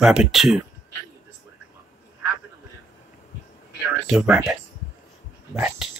Rabbit 2. The rabbit. Rat.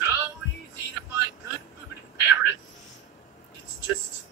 It's just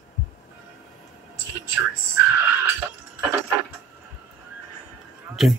dangerous.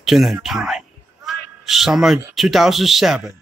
Dinner time. Summer 2007.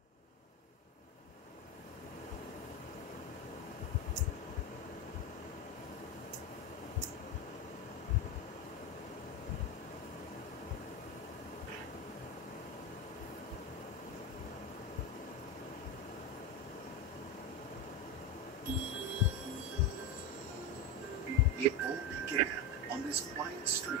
began on this quiet street,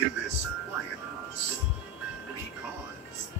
in this quiet house, because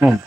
うん。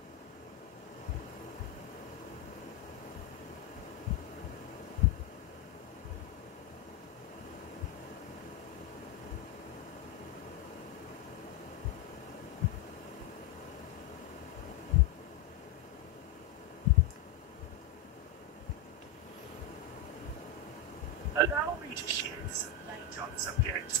Allow me to shed some light on the subject.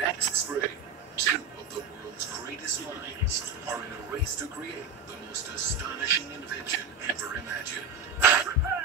Next spring, two of the world's greatest minds are in a race to create the most astonishing invention ever imagined.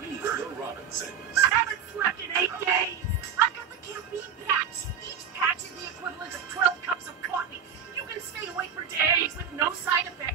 Lisa Robinson. I haven't slept in eight days. I got the caffeine patch. Each patch is the equivalent of 12 cups of coffee. You can stay awake for days with no side effects.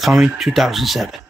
coming 2007.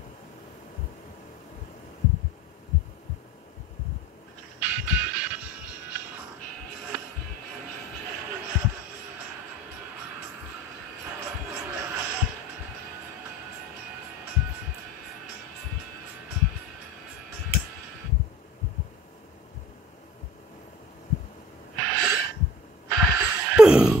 Boom.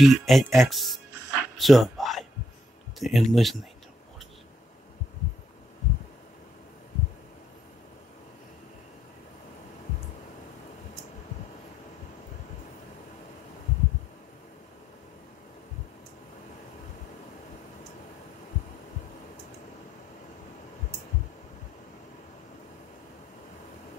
GNX survive and listening.